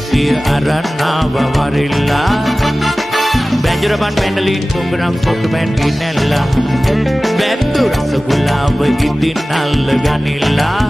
සිය අරන්නාව වරිල්ලා. බැජරබන් පැඩලින් කුඹරම් පොටමැන් ගිනැල්ලා බැත්තු රසගුලාව ඉතින් අල්ල ගනිල්ලා.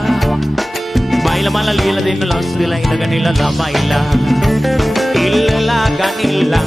බයිල මල ලියල දෙන්න ලස් වෙලා ඉඳගනිල්ලා ළමයිලා. ඉල්ලලා ගනිල්ලා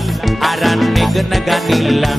අරන් ඉගෙන ගනිල්ලා.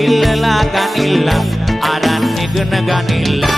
ඉල්ලලා ගනිල්ලා අරන් ඉගෙන ගනිල්ලා.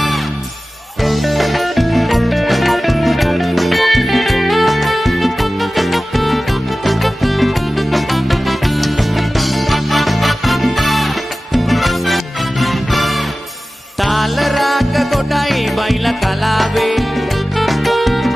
බයිල කලාවේ.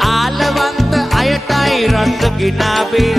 ආලවන්ත අයටයි රස ගිනාවේ.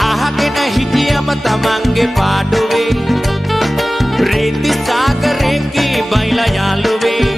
අහගෙන හිටියම තමන්ගේ පාඩුවේ. ප්‍රීති සාගරයකී බයිල යාළුවේ.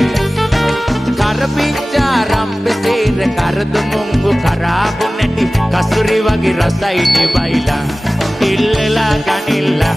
කරපිච්චා රම්පෙසේර කරදු මුංගු කරාබු නැටි කසුරි වගේ රසයිනි බයිලා. ඉල්ලලා ගනිල්ලා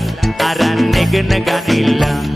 අරන් ඉගෙන ගනිල්ලා.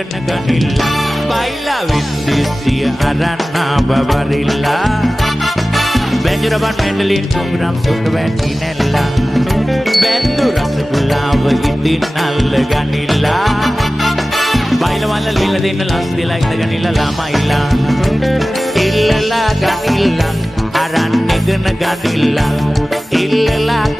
අරන් ඉගෙන ගනිල්ලා බයිලා විද්දිසිය අරන් ආබවරිල්ලා බැජරබන් මැඩලින් කුංගරම් සුට වැටි නැල්ලා බැන්දු රසගුලාව ඉතින් අල්ල ගනිල්ලා බයිලවල්ල ලිල්ල දෙන්න ලස් දෙලා ඉඳගනිල්ලා ළමයිලා ඉල්ලලා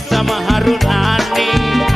සමහරු නාන්නේ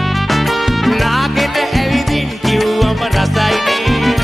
නාගෙන ඇවිදින් කිව්වම රසයිනේ.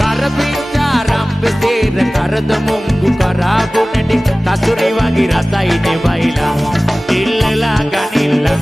කරපිංචා රම්පසේර කරද මුංගු කරාබු නැටි කසුරි වගේ රසයිනේ බයිලා ඉල්ලලා ගනිල්ලා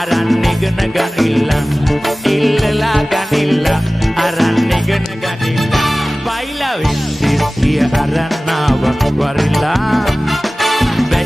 අරන් ඉගෙන ගනිල්ලා. ඉල්ලලා ගනිල්ලා අරන් ඉගෙන ගනිල්ලා. බයිලා විසිසිය අරන්නාව වරිල්ලා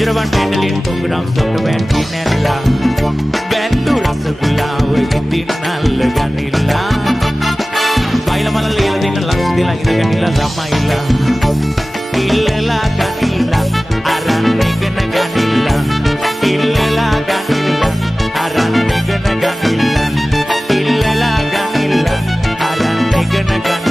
බැජරවන් පෙඩලින් තුගරම් සොට වැටි නැල්ලා. බැන්දු රසගුලාව ඉතින් අල්ල ගනිල්ලා. බයිල මල ලියල දෙන්න ලක්ස් දෙලා ඉඳගනිල්ලා ළමයිලා